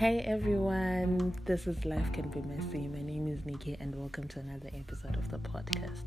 Hey everyone, this is Life Can Be Messy. My name is Nikki, and welcome to another episode of the podcast.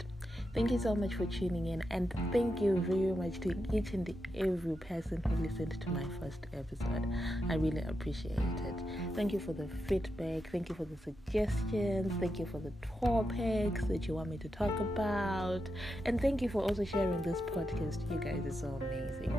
Thank you so much for tuning in, and thank you very much to each and every person who listened to my first episode. I really appreciate it. Thank you for the feedback, thank you for the suggestions, thank you for the topics that you want me to talk about, and thank you for also sharing this podcast. You guys are so amazing.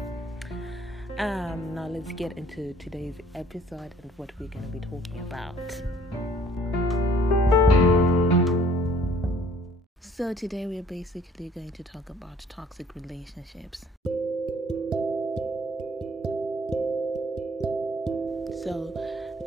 Um, now let's get into today's episode and what we're going to be talking about. So, today we're basically going to talk about toxic relationships. So,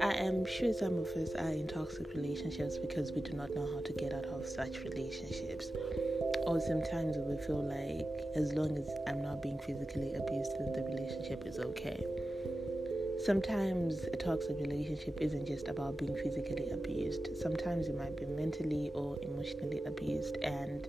I am sure some of us are in toxic relationships because we do not know how to get out of such relationships or sometimes we feel like as long as I'm not being physically abused, then the relationship is okay. Sometimes a toxic relationship isn't just about being physically abused. Sometimes you might be mentally or emotionally abused, and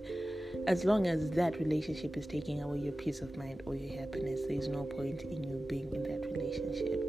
as long as that relationship is taking away your peace of mind or your happiness, there's no point in you being in that relationship.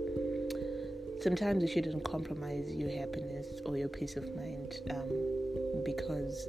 Sometimes you shouldn't compromise your happiness or your peace of mind um, because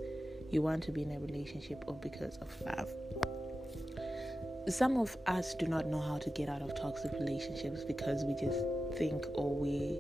you want to be in a relationship or because of love. Some of us do not know how to get out of toxic relationships because we just think or we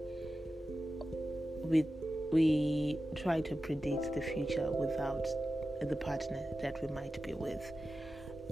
we we try to predict the future without the partner that we might be with.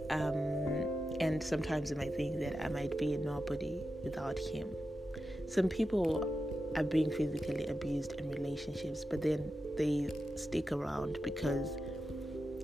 Um, and sometimes we might think that I might be a nobody without him. Some people are being physically abused in relationships, but then they stick around because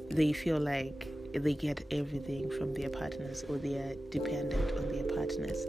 they feel like they get everything from their partners or they are dependent on their partners.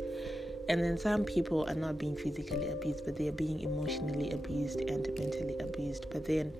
And then some people are not being physically abused, but they are being emotionally abused and mentally abused. But then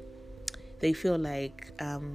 they feel like um,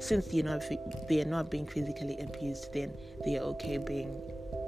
since they're not they are not being physically abused, then they are okay being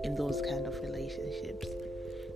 in those kind of relationships.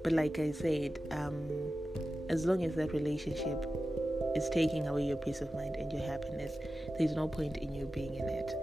But like I said, um, as long as that relationship is taking away your peace of mind and your happiness, there's no point in you being in it.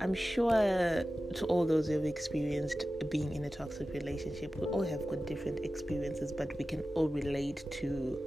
I'm sure to all those who have experienced being in a toxic relationship, we all have got different experiences, but we can all relate to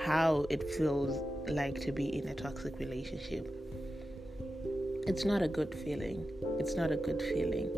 how it feels like to be in a toxic relationship. It's not a good feeling. It's not a good feeling.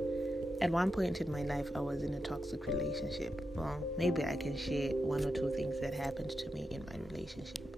At one point in my life, I was in a toxic relationship. Well, maybe I can share one or two things that happened to me in my relationship.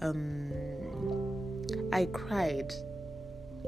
Um, I cried.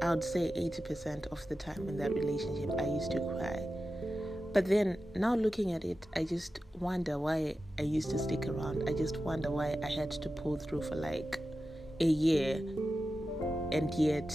I would say 80% of the time in that relationship, I used to cry. But then now looking at it, I just wonder why I used to stick around. I just wonder why I had to pull through for like a year and yet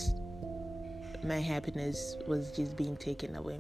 my happiness was just being taken away.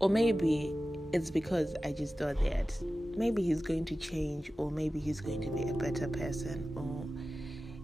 Or maybe it's because I just thought that maybe he's going to change, or maybe he's going to be a better person, or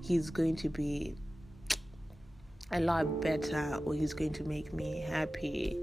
he's going to be a lot better, or he's going to make me happy.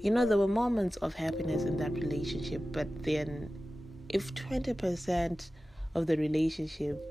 You know, there were moments of happiness in that relationship, but then if 20% of the relationship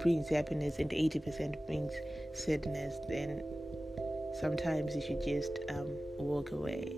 brings happiness and 80% brings sadness, then sometimes you should just um, walk away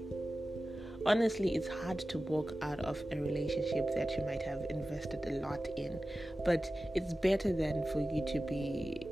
honestly it's hard to walk out of a relationship that you might have invested a lot in but it's better than for you to be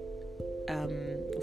um,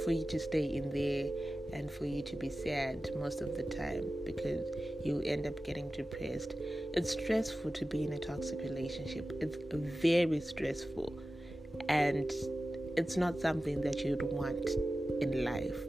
for you to stay in there and for you to be sad most of the time because you end up getting depressed. It's stressful to be in a toxic relationship. It's very stressful and it's not something that you'd want in life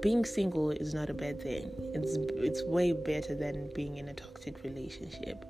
being single is not a bad thing. It's it's way better than being in a toxic relationship.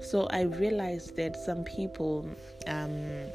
So I realized that some people um,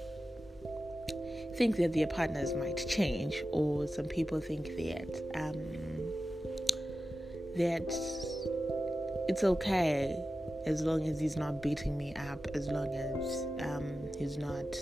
think that their partners might change, or some people think that um, that it's okay as long as he's not beating me up, as long as um, he's not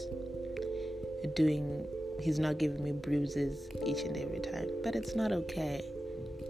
doing he's not giving me bruises each and every time. But it's not okay.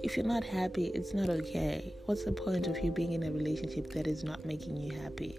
If you're not happy, it's not okay. What's the point of you being in a relationship that is not making you happy?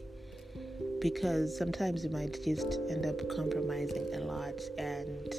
Because sometimes you might just end up compromising a lot and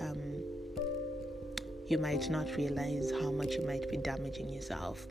um, you might not realize how much you might be damaging yourself.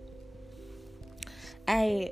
I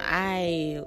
I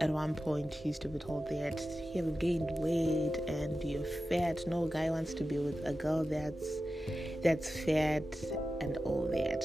at one point he used to be told that you have gained weight and you're fat. No guy wants to be with a girl that's that's fat and all that.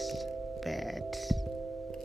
But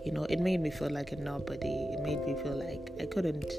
you know, it made me feel like a nobody. It made me feel like I couldn't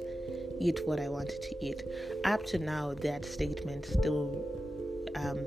eat what I wanted to eat. Up to now, that statement still um,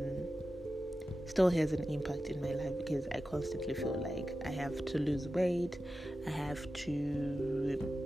still has an impact in my life because I constantly feel like I have to lose weight. I have to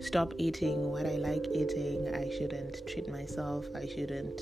stop eating what I like eating. I shouldn't treat myself. I shouldn't.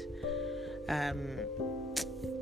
Um,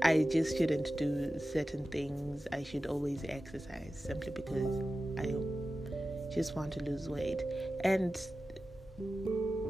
I just shouldn't do certain things. I should always exercise simply because I just want to lose weight. And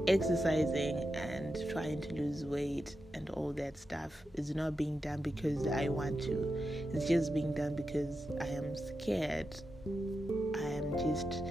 exercising and trying to lose weight and all that stuff is not being done because I want to. It's just being done because I am scared. I am just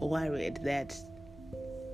worried that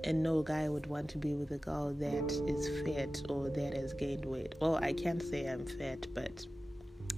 and no guy would want to be with a girl that is fat or that has gained weight. Well, I can't say I'm fat, but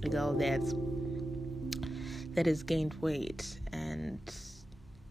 a girl that's that has gained weight and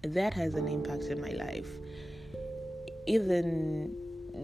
that has an impact in my life. Even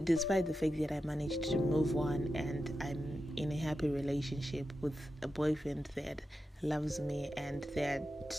despite the fact that I managed to move on and I'm in a happy relationship with a boyfriend that loves me and that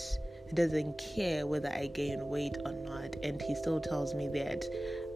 doesn't care whether I gain weight or not, and he still tells me that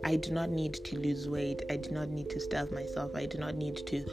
I do not need to lose weight, I do not need to starve myself, I do not need to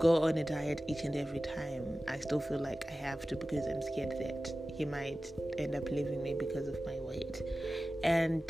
go on a diet each and every time. I still feel like I have to because I'm scared that he might end up leaving me because of my weight. And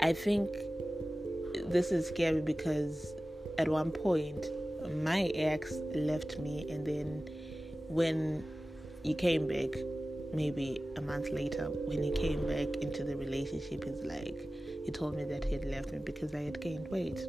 I think this is scary because at one point my ex left me and then when he came back maybe a month later when he came back into the relationship he's like he told me that he had left me because i had gained weight.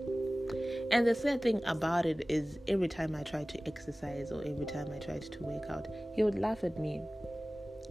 And the sad thing about it is every time i tried to exercise or every time i tried to work out he would laugh at me.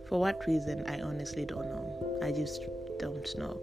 For what reason i honestly don't know. I just don't know.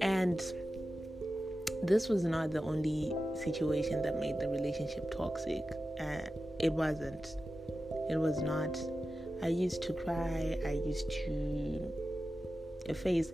And this was not the only situation that made the relationship toxic. Uh, it wasn't. It was not I used to cry, I used to face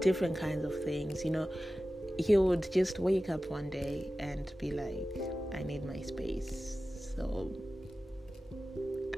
different kinds of things. You know, he would just wake up one day and be like, I need my space. So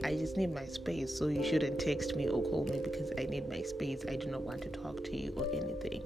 I just need my space. So you shouldn't text me or call me because I need my space. I do not want to talk to you or anything.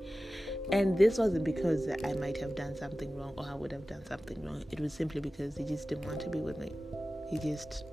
And this wasn't because I might have done something wrong or I would have done something wrong. It was simply because he just didn't want to be with me. He just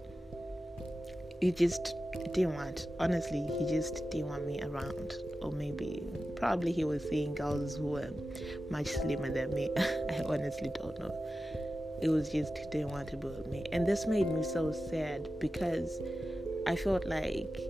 he just didn't want honestly he just didn't want me around. Or maybe probably he was seeing girls who were much slimmer than me. I honestly don't know. It was just he didn't want to be with me. And this made me so sad because i felt like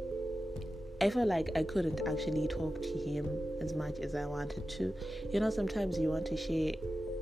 I felt like I couldn't actually talk to him as much as I wanted to. You know, sometimes you want to share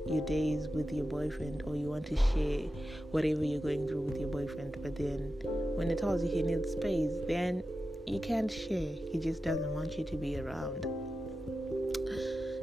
your days with your boyfriend or you want to share whatever you're going through with your boyfriend but then when it tells you he needs space then you can't share. He just doesn't want you to be around.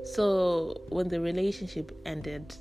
So when the relationship ended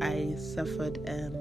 i suffered um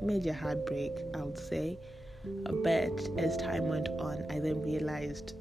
major heartbreak i would say. But as time went on i then realized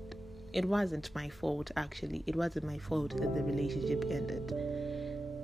it wasn't my fault actually. It wasn't my fault that the relationship ended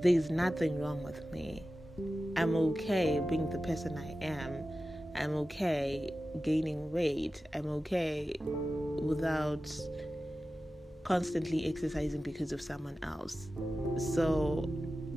there's nothing wrong with me. I'm okay being the person I am. I'm okay gaining weight. I'm okay without constantly exercising because of someone else. So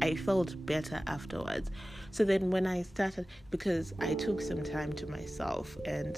I felt better afterwards. So then when I started, because I took some time to myself and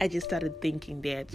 I just started thinking that,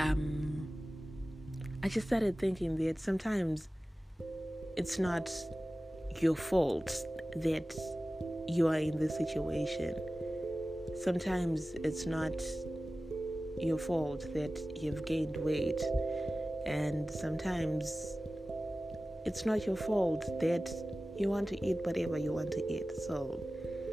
um, I just started thinking that sometimes it's not your fault that you are in this situation. Sometimes it's not your fault that you've gained weight, and sometimes it's not your fault that you want to eat whatever you want to eat. So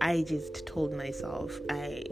I just told myself, I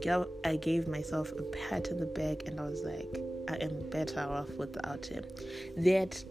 gave, I gave myself a pat on the back, and I was like, I am better off without him. That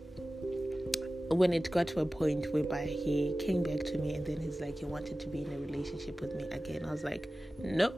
when it got to a point whereby he came back to me and then he's like he wanted to be in a relationship with me again i was like nope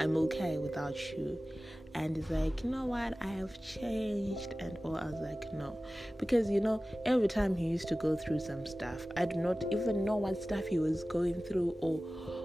i'm okay without you and he's like, you know what, I have changed, and all. I was like, no, because you know, every time he used to go through some stuff, I do not even know what stuff he was going through or,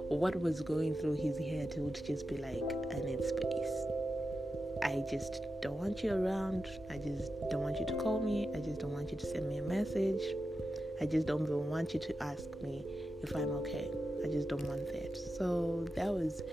or what was going through his head. He would just be like, I need space. I just don't want you around. I just don't want you to call me. I just don't want you to send me a message. I just don't even want you to ask me if I'm okay. I just don't want that. So that was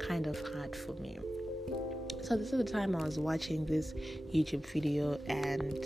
kind of hard for me. So this is the time I was watching this YouTube video and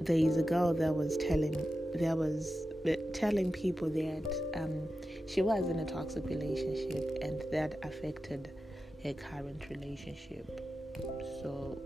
there is a girl that was telling that was telling people that um, she was in a toxic relationship and that affected her current relationship. So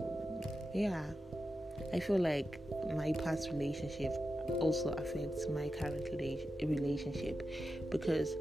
yeah, I feel like my past relationship also affects my current relationship because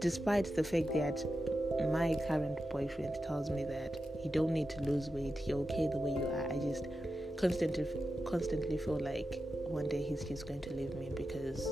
despite the fact that my current boyfriend tells me that you don't need to lose weight, you're okay the way you are. I just constantly constantly feel like one day he's just going to leave me because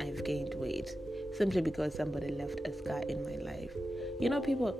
I've gained weight simply because somebody left a scar in my life. You know, people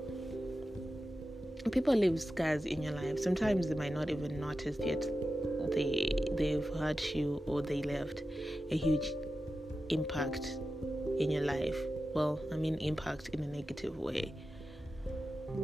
people leave scars in your life. Sometimes they might not even notice yet they they've hurt you or they left a huge impact in your life. Well, I mean impact in a negative way.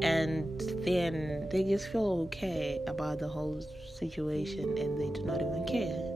And then they just feel okay about the whole situation and they do not even care.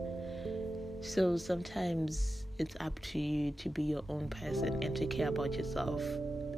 So sometimes it's up to you to be your own person and to care about yourself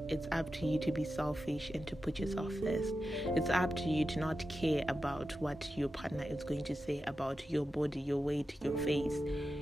it's up to you to be selfish and to put yourself first. It's up to you to not care about what your partner is going to say about your body, your weight, your face,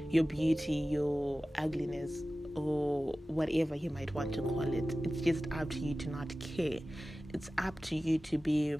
your beauty, your ugliness, or whatever you might want to call it. It's just up to you to not care. It's up to you to be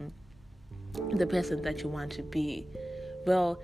the person that you want to be. Well,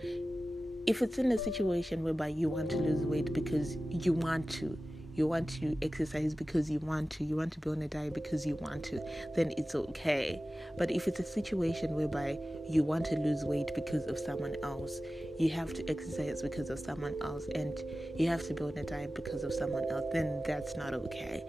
if it's in a situation whereby you want to lose weight because you want to, you want to exercise because you want to, you want to be on a diet because you want to, then it's okay. But if it's a situation whereby you want to lose weight because of someone else, you have to exercise because of someone else, and you have to be on a diet because of someone else, then that's not okay.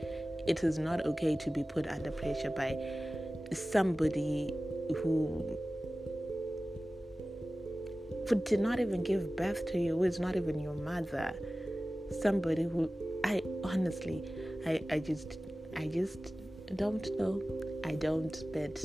It is not okay to be put under pressure by somebody who did not even give birth to you, who is not even your mother, somebody who I honestly, I, I just, I just don't know. I don't, but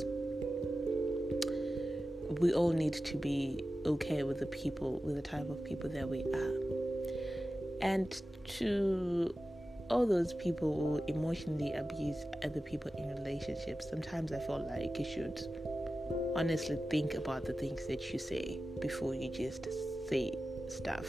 we all need to be okay with the people, with the type of people that we are. And to all those people who emotionally abuse other people in relationships, sometimes I feel like you should honestly think about the things that you say before you just say stuff.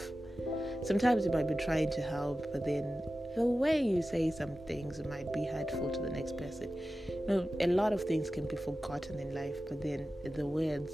Sometimes you might be trying to help, but then the way you say some things might be hurtful to the next person. You know, a lot of things can be forgotten in life, but then the words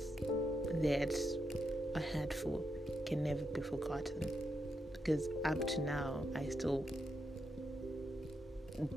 that are hurtful can never be forgotten. Because up to now, I still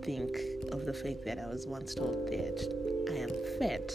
think of the fact that I was once told that I am fat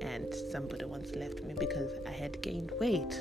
and somebody once left me because I had gained weight.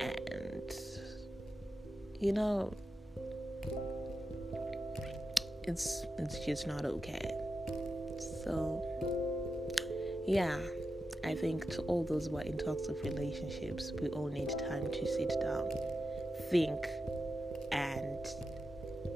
And, you know, it's it's just not okay. So yeah, I think to all those who are in toxic relationships, we all need time to sit down, think, and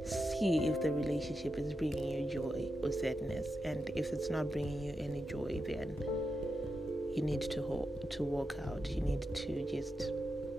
see if the relationship is bringing you joy or sadness. And if it's not bringing you any joy, then you need to hold, to walk out. You need to just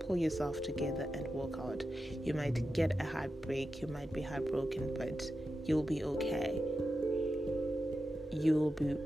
pull yourself together and walk out. You might get a heartbreak, you might be heartbroken, but you'll be okay. You'll be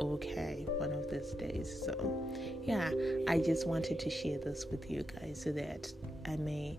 okay one of these days. So, yeah, I just wanted to share this with you guys so that I may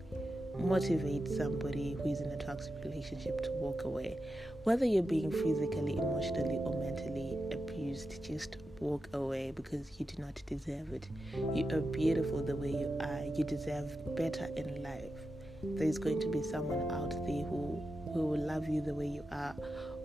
motivate somebody who is in a toxic relationship to walk away. Whether you're being physically, emotionally, or mentally abused, just walk away because you do not deserve it. You are beautiful the way you are. You deserve better in life. There's going to be someone out there who who will love you the way you are,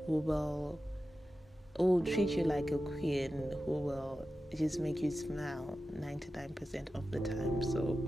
who will who will treat you like a queen, who will just make you smile 99% of the time. So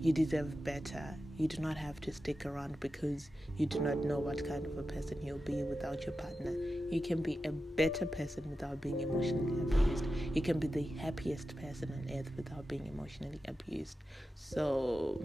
you deserve better. You do not have to stick around because you do not know what kind of a person you'll be without your partner. You can be a better person without being emotionally abused. You can be the happiest person on earth without being emotionally abused. So,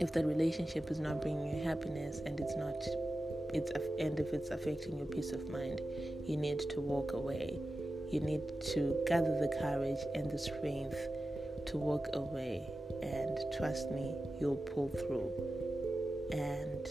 if the relationship is not bringing you happiness and it's not it's and if it's affecting your peace of mind you need to walk away. You need to gather the courage and the strength to walk away and trust me you'll pull through. And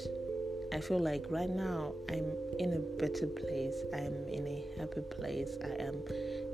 i feel like right now i'm in a better place. I'm in a happy place. I am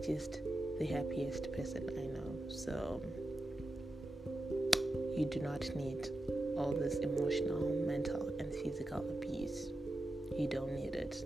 just the happiest person i know. So you do not need all this emotional, mental, and physical abuse. You don't need it.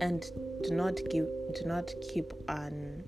And do not give do not keep on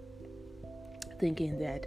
thinking that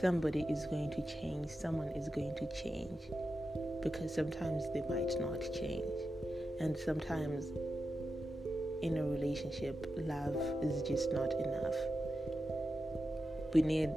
somebody is going to change, someone is going to change. Because sometimes they might not change. And sometimes in a relationship, love is just not enough. We need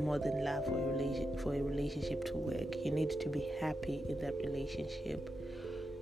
more than love for a for a relationship to work. You need to be happy in that relationship.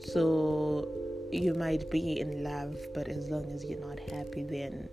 So you might be in love, but as long as you're not happy, then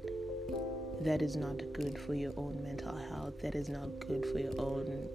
that is not good for your own mental health. That is not good for your own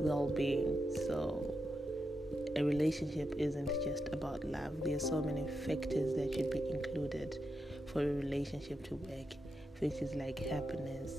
well-being. So a relationship isn't just about love. There are so many factors that should be included for a relationship to work. Factors like happiness,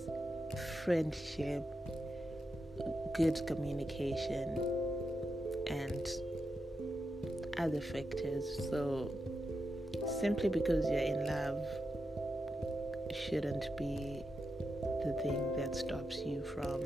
friendship, good communication, and other factors. So, simply because you're in love shouldn't be the thing that stops you from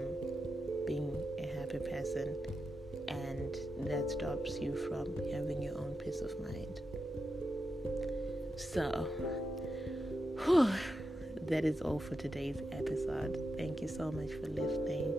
being a happy person and that stops you from having your own peace of mind. So, that is all for today's episode. Thank you so much for listening.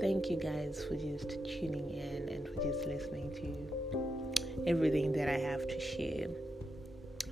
Thank you guys for just tuning in and for just listening to everything that I have to share.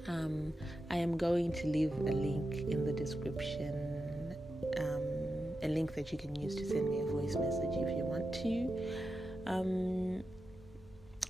Um, I am going to leave a link in the description, um, a link that you can use to send me a voice message if you want to. Um,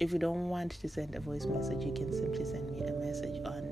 if you don't want to send a voice message, you can simply send me a message on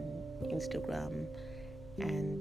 Instagram and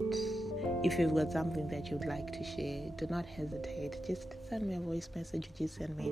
if you've got something that you'd like to share, do not hesitate. Just send me a voice message, just send me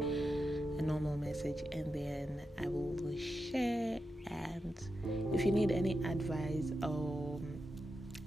a normal message, and then I will share. And if you need any advice or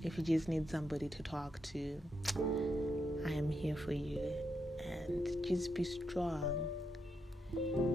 if you just need somebody to talk to, I am here for you. And just be strong.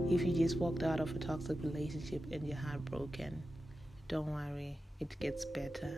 If you just walked out of a toxic relationship and you're heartbroken, don't worry, it gets better.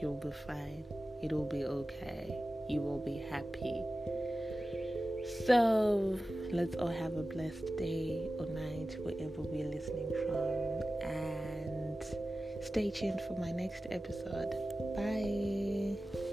You'll be fine. It'll be okay. You will be happy. So let's all have a blessed day or night wherever we're listening from. And stay tuned for my next episode. Bye.